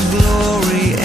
glory